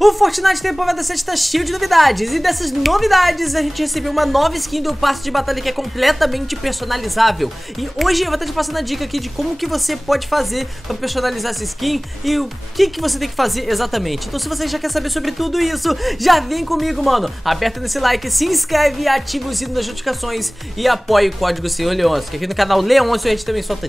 O Fortnite temporada 7 tá cheio de novidades. E dessas novidades a gente recebeu uma nova skin do passe de batalha que é completamente personalizável. E hoje eu vou estar te passando a dica aqui de como que você pode fazer para personalizar essa skin E o que que você tem que fazer exatamente. Então se você já quer saber sobre tudo isso, já vem comigo mano. Aperta nesse like, se inscreve e ativa o sino das notificações E apoie o código Senhor Leôncio Que aqui no canal Leôncio a gente também solta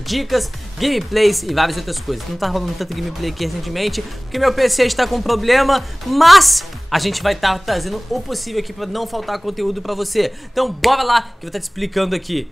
dicas, gameplays e várias outras coisas. Não tá rolando tanto gameplay aqui recentemente Porque meu PC está com problema mas a gente vai estar tá trazendo o possível aqui para não faltar conteúdo para você. Então bora lá que eu vou estar tá te explicando aqui.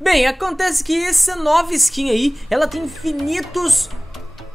Bem, acontece que essa nova skin aí, ela tem infinitos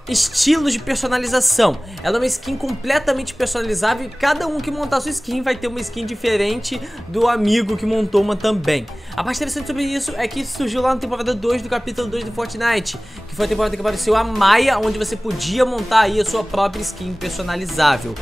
estilos de personalização. Ela é uma skin completamente personalizável e cada um que montar sua skin vai ter uma skin diferente do amigo que montou uma também. A parte interessante sobre isso é que surgiu lá na temporada 2 do capítulo 2 do Fortnite, que foi a temporada que apareceu a Maia, onde você podia montar aí a sua própria skin personalizável.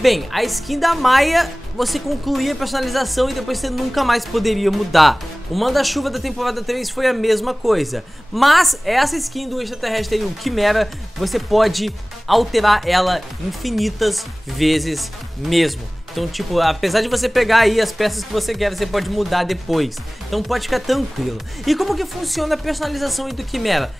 Bem, a skin da Maia, você concluía a personalização e depois você nunca mais poderia mudar. O manda-chuva da temporada 3 foi a mesma coisa. Mas essa skin do extraterrestre aí, o Quimera, você pode alterar ela infinitas vezes mesmo. Então, tipo, apesar de você pegar aí as peças que você quer, você pode mudar depois. Então pode ficar tranquilo. E como que funciona a personalização do Quimera?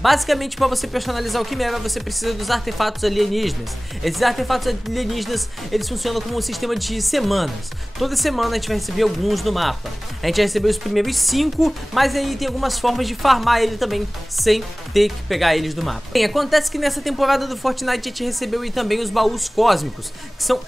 Basicamente, para você personalizar o Quimera, você precisa dos artefatos alienígenas. Esses artefatos alienígenas, eles funcionam como um sistema de semanas. Toda semana a gente vai receber alguns no mapa. A gente vai receber os primeiros cinco, mas aí tem algumas formas de farmar ele também, sem ter que pegar eles do mapa. Bem, acontece que nessa temporada do Fortnite a gente recebeu também os baús cósmicos, que são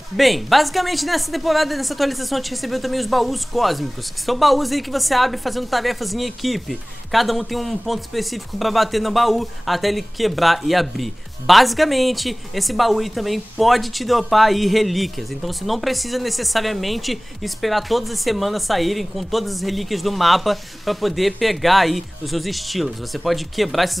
Bem, basicamente nessa temporada, nessa atualização a gente recebeu também os baús cósmicos Que são baús aí que você abre fazendo tarefas em equipe. Cada um tem um ponto específico para bater no baú até ele quebrar e abrir Basicamente, esse baú também pode te dropar aí relíquias. Então você não precisa necessariamente esperar todas as semanas saírem com todas as relíquias do mapa Para poder pegar aí os seus estilos. Você pode quebrar esses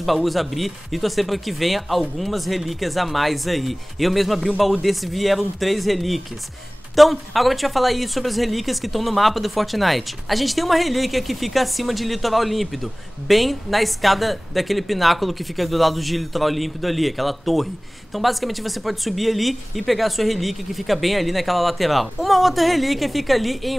baús, abrir e torcer para que venha algumas relíquias a mais aí. Eu mesmo abri um baú desse e vieram três relíquias. Então, agora a gente vai falar aí sobre as relíquias que estão no mapa do Fortnite. A gente tem uma relíquia que fica acima de Litoral Límpido, bem na escada daquele pináculo que fica do lado de Litoral Límpido ali, aquela torre. Então, basicamente, você pode subir ali e pegar a sua relíquia que fica bem ali naquela lateral. Uma outra relíquia fica ali em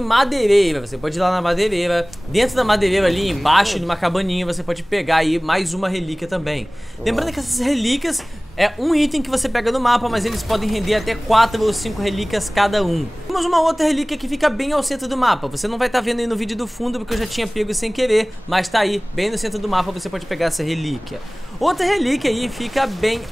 Madeireira, você pode ir lá na Madeireira. Dentro da Madeireira ali, embaixo, numa cabaninha, você pode pegar aí mais uma relíquia também. Lembrando que essas relíquias é um item que você pega no mapa, mas eles podem render até 4 ou 5 relíquias cada um. Temos uma outra relíquia que fica bem ao centro do mapa. Você não vai estar tá vendo aí no vídeo do fundo, porque eu já tinha pego sem querer, mas tá aí, bem no centro do mapa, você pode pegar essa relíquia. Outra relíquia aí fica bem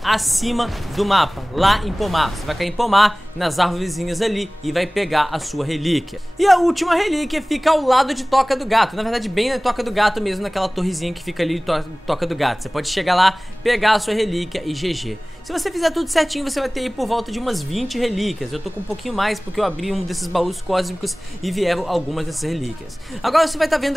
acima do mapa, lá em Pomar. Você vai cair em Pomar, nas árvorezinhas ali, e vai pegar a sua relíquia. E a última relíquia fica ao lado de Toca do Gato. Na verdade, bem na Toca do Gato mesmo, naquela torrezinha que fica ali to Toca do Gato. Você pode chegar lá, pegar a sua relíquia e GG. Se você fizer tudo certinho, você vai ter aí por volta de umas 20 relíquias. Eu tô com um pouquinho mais porque eu abri um desses baús cósmicos e vieram algumas dessas relíquias. Agora você vai estar tá vendo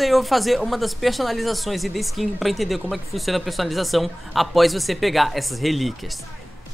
aí eu fazer uma das personalizações e da skin para entender como é que funciona a personalização após você pegar essas relíquias.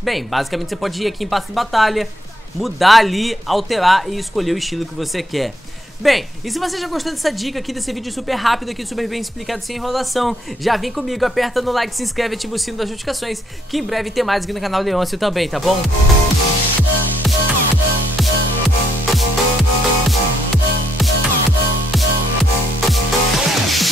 Bem, basicamente você pode ir aqui em passo de batalha, mudar ali, alterar e escolher o estilo que você quer. Bem, e se você já gostou dessa dica aqui, desse vídeo super rápido aqui, super bem explicado, sem enrolação, já vem comigo, aperta no like, se inscreve, ativa o sino das notificações, que em breve tem mais aqui no canal Leôncio também, tá bom?